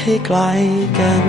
ให้ไกลกัน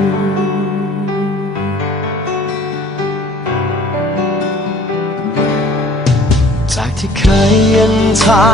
จากที่เคยย็นชา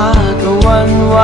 ก็วันไหว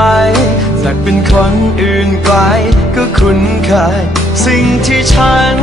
จากเป็นคนอื่นไกลก็คุ้นเคย สิ่งที่ฉัน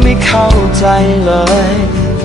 ไม่เข้าใจเลย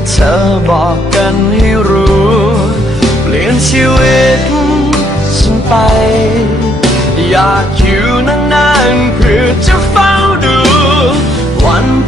เธอบอกกันให้รู้ เปลี่ยนชีวิตฉันไป อยากอยู่นานๆเพื่อ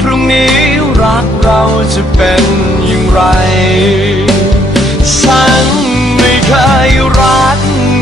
พรุ่งนี้รักเราจะเป็นอย่างไร ฉันไม่เคยรัก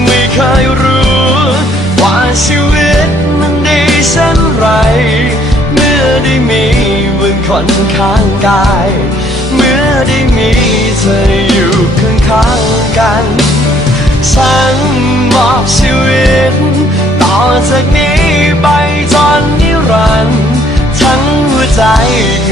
ไม่เคยรู้ ว่าชีวิตมันดีเช่นไร เมื่อได้มีมึงคนข้างกาย เมื่อได้มีเธออยู่ข้างข้างๆกัน ฉันมอบชีวิตต่อจากนี้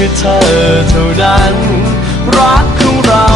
คือเธอเท่านั้น รักของเรา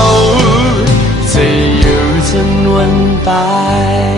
จะอยู่จนวันตาย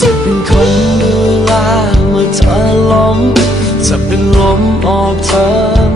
จะเป็นคนดูแลเมื่อเธอล้มจะเป็นลมออกเธอ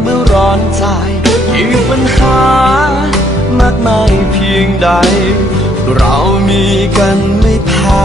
เมื่อร้อนใจกี่ปัญหามากมายเพียงใด เรามีกันไม่แพ้